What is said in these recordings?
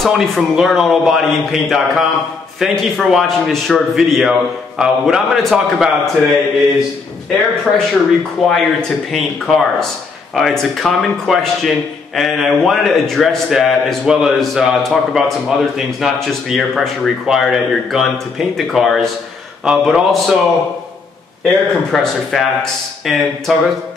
Tony from LearnAutoBodyAndPaint.com. Thank you for watching this short video. Uh, what I'm going to talk about today is air pressure required to paint cars. Uh, it's a common question and I wanted to address that as well as uh, talk about some other things, not just the air pressure required at your gun to paint the cars, uh, but also air compressor facts and talk,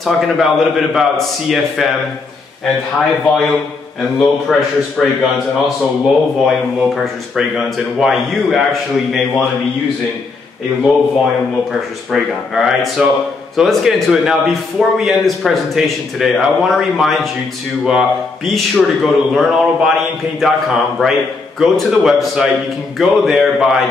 talking about a little bit about CFM and high volume and low pressure spray guns and also low volume low pressure spray guns and why you actually may want to be using a low volume low pressure spray gun all right? So so let's get into it. Now before we end this presentation today I want to remind you to uh, be sure to go to learnautobodyandpaint.com right go to the website you can go there by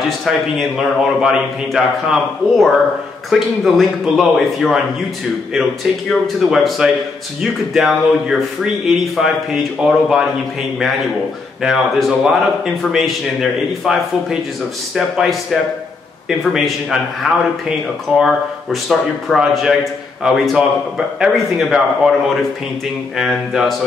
just typing in learnautobodyandpaint.com or clicking the link below if you're on YouTube. It'll take you over to the website so you could download your free 85 page auto body and paint manual. Now there's a lot of information in there, 85 full pages of step by step information on how to paint a car or start your project. Uh, we talk about everything about automotive painting and uh, so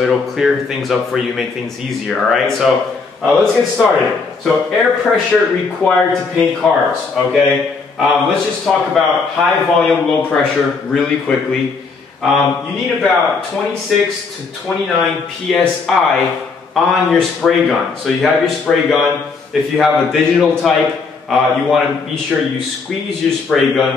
it'll clear things up for you, make things easier, all right? So uh, let's get started. So air pressure required to paint cars, okay? Um, let's just talk about high volume, low pressure really quickly. Um, you need about 26 to 29 psi on your spray gun. So you have your spray gun. If you have a digital type, uh, you want to be sure you squeeze your spray gun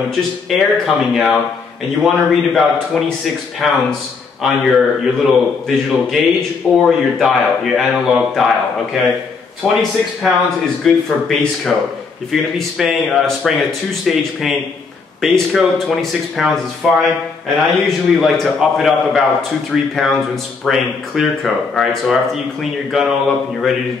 with just air coming out and you want to read about 26 pounds on your, your little digital gauge or your dial, your analog dial, okay? 26 pounds is good for base coat. If you're to be spraying, uh, spraying a two-stage paint, base coat, 26 pounds is fine. And I usually like to up it up about two, three pounds when spraying clear coat. All right, so after you clean your gun all up and you're ready to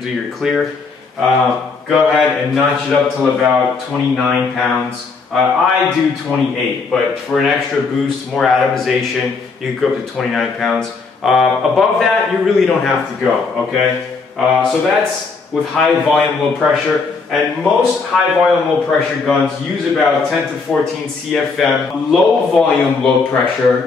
do your clear, uh, go ahead and notch it up till about 29 pounds. Uh, I do 28, but for an extra boost, more atomization, you can go up to 29 pounds. Uh, above that, you really don't have to go, okay? Uh, so that's with high volume, low pressure. And most high volume, low pressure guns use about 10 to 14 CFM. Low volume, low pressure,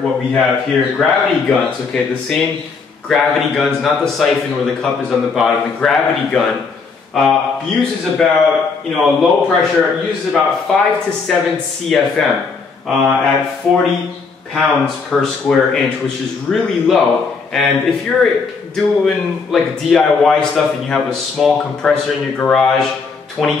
what we have here, gravity guns, okay, the same gravity guns, not the siphon where the cup is on the bottom, the gravity gun, uh, uses about, you know, low pressure, uses about 5 to 7 CFM uh, at 40 pounds per square inch, which is really low. And if you're doing like DIY stuff and you have a small compressor in your garage, 20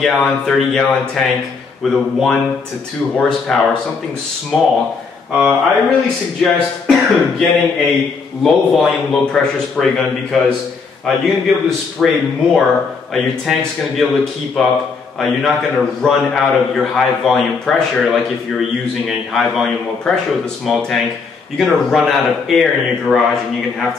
gallon, 30 gallon tank with a 1 to 2 horsepower, something small, uh, I really suggest getting a low volume, low pressure spray gun because uh, you're going to be able to spray more. Uh, your tank's going to be able to keep up. Uh, you're not going to run out of your high volume pressure like if you're using a high volume, low pressure with a small tank. You're going to run out of air in your garage and you're going to have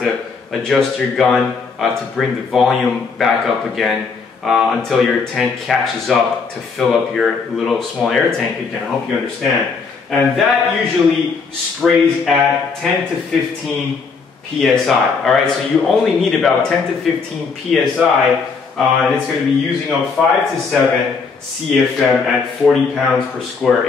to adjust your gun uh, to bring the volume back up again uh, until your tank catches up to fill up your little small air tank again. I hope you understand. And that usually sprays at 10 to 15 psi. All right, so you only need about 10 to 15 psi, uh, and it's going to be using up 5 to 7 CFM at 40 pounds per square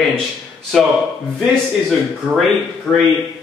inch. So this is a great, great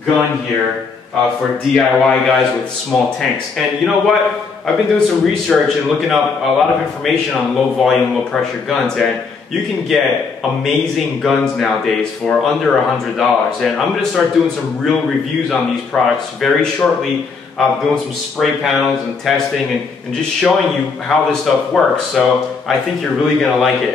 gun here uh, for DIY guys with small tanks. And you know what? I've been doing some research and looking up a lot of information on low volume, low pressure guns and you can get amazing guns nowadays for under $100. And I'm going to start doing some real reviews on these products very shortly. I'm doing some spray panels and testing and, and just showing you how this stuff works. So I think you're really going to like it.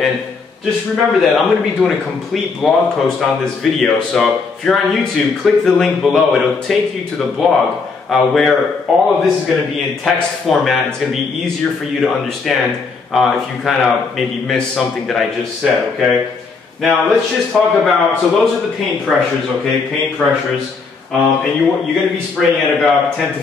And just remember that I'm going to be doing a complete blog post on this video. So if you're on YouTube, click the link below. It'll take you to the blog uh, where all of this is going to be in text format. It's going to be easier for you to understand uh, if you kind of maybe miss something that I just said, okay? Now let's just talk about, so those are the paint pressures, okay? Paint pressures. Um, and you, you're going to be spraying at about 10 to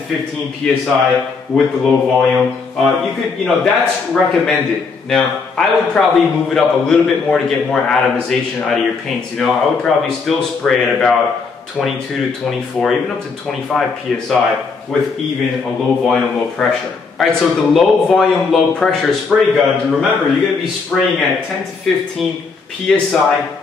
15 psi with the low volume. Uh, you could, you know, that's recommended. Now, I would probably move it up a little bit more to get more atomization out of your paints. You know, I would probably still spray at about 22 to 24, even up to 25 psi with even a low volume, low pressure. All right, so with the low volume, low pressure spray gun, remember you're going to be spraying at 10 to 15 psi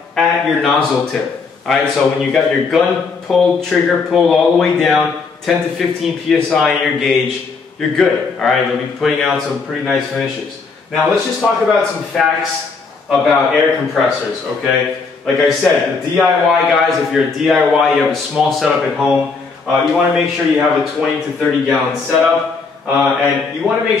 at your nozzle tip. Alright, so when you got your gun pulled, trigger pulled all the way down, 10 to 15 psi in your gauge, you're good, all right? You'll be putting out some pretty nice finishes. Now let's just talk about some facts about air compressors, okay? Like I said, the DIY guys, if you're a DIY, you have a small setup at home, uh, you want to make sure you have a 20 to 30 gallon setup, uh, and you want to make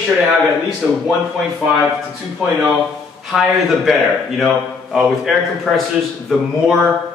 sure to have at least a 1.5 to 2.0, higher the better. You know, uh, with air compressors, the more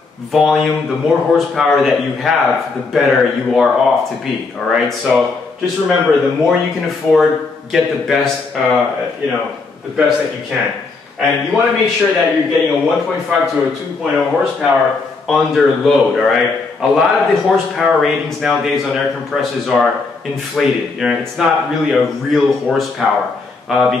volume, the more horsepower that you have, the better you are off to be, all right? So just remember, the more you can afford, get the best, uh, you know, the best that you can. And you want to make sure that you're getting a 1.5 to a 2.0 horsepower under load, all right? A lot of the horsepower ratings nowadays on air compressors are inflated. You know, it's not really a real horsepower uh,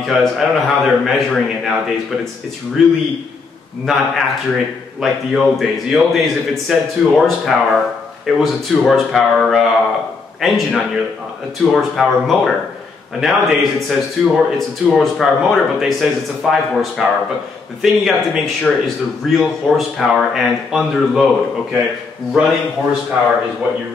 because I don't know how they're measuring it nowadays, but it's, it's really not accurate like the old days. The old days, if it said 2 horsepower, it was a 2 horsepower uh, engine on your, uh, a 2 horsepower motor. Uh, nowadays it says two it's a 2 horsepower motor, but they says it's a 5 horsepower. But the thing you have to make sure is the real horsepower and under load, okay? Running horsepower is what you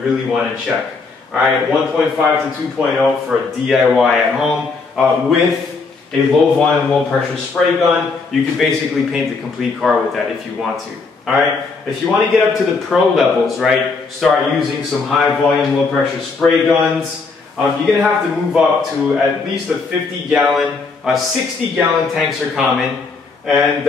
really want to check. Alright, 1.5 to 2.0 for a DIY at home uh, with a low volume, low pressure spray gun. You can basically paint the complete car with that if you want to. Alright, if you want to get up to the pro levels, right, start using some high volume, low pressure spray guns. Um, you're going to have to move up to at least a 50 gallon, uh, 60 gallon tanks are common, and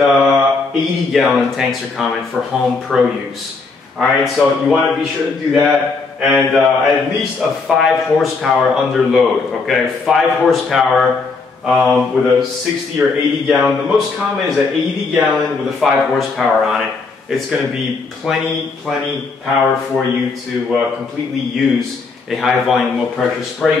uh, 80 gallon tanks are common for home pro use. Alright, so you want to be sure to do that, and uh, at least a 5 horsepower under load, okay? 5 horsepower um, with a 60 or 80 gallon. The most common is an 80 gallon with a 5 horsepower on it. It's going to be plenty, plenty power for you to uh, completely use a high volume, low pressure spray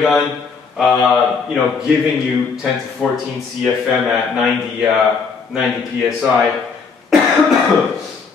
gun, uh, you know, giving you 10 to 14 CFM at 90, uh, 90 PSI.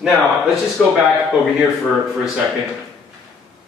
now, let's just go back over here for, for a second.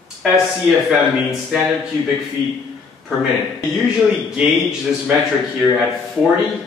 SCFM means standard cubic feet per minute. We usually gauge this metric here at 40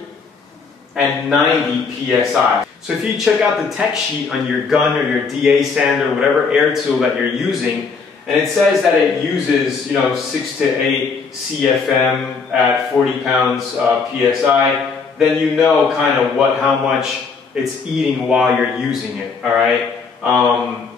and 90 PSI. So if you check out the tech sheet on your gun or your DA sander, or whatever air tool that you're using, and it says that it uses, you know, 6 to 8 CFM at 40 pounds uh, PSI, then you know kind of what, how much it's eating while you're using it, all right? Um,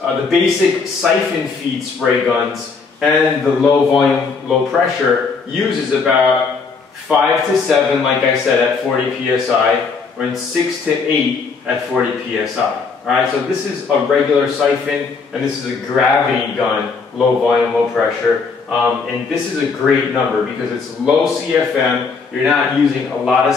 uh, the basic siphon feed spray guns and the low volume, low pressure uses about 5 to 7, like I said, at 40 psi, or in 6 to 8 at 40 psi. Alright, so this is a regular siphon, and this is a gravity gun, low volume, low pressure. Um, and this is a great number because it's low CFM, you're not using a lot of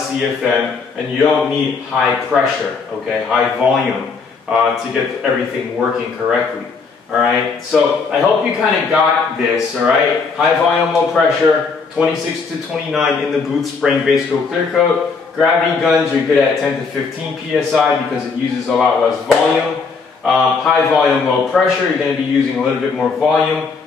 CFM, and you don't need high pressure, okay, high volume uh, to get everything working correctly. Alright, so I hope you kind of got this, alright? High volume, low pressure, 26 to 29 in the boot spring base coat clear coat. Gravity guns, you're good at 10 to 15 PSI because it uses a lot less volume. Um, high volume, low pressure, you're going to be using a little bit more volume,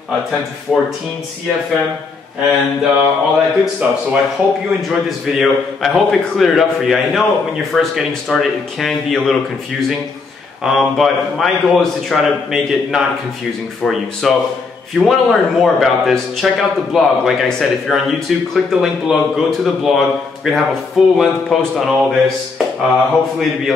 uh, 10 to 14 CFM, and uh, all that good stuff. So I hope you enjoyed this video. I hope it cleared up for you. I know when you're first getting started, it can be a little confusing. Um, but my goal is to try to make it not confusing for you. So if you want to learn more about this, check out the blog. Like I said, if you're on YouTube, click the link below, go to the blog. We're going to have a full-length post on all this. Uh, hopefully it'll be a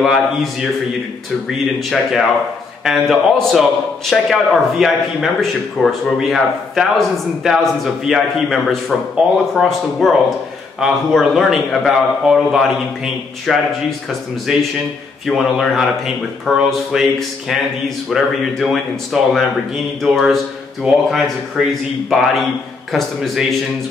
lot easier for you to, to read and check out. And uh, also, check out our VIP membership course where we have thousands and thousands of VIP members from all across the world uh, who are learning about auto body and paint strategies, customization. If you want to learn how to paint with pearls, flakes, candies, whatever you're doing, install Lamborghini doors, do all kinds of crazy body customizations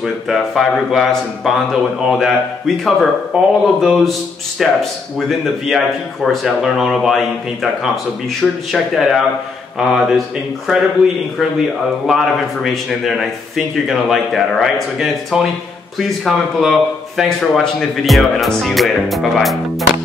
with uh, fiberglass and Bondo and all that. We cover all of those steps within the VIP course at learnautobodyandpaint.com. So be sure to check that out. Uh, there's incredibly, incredibly a lot of information in there and I think you're to like that, all right? So again, it's Tony please comment below. Thanks for watching the video and I'll see you later. Bye-bye.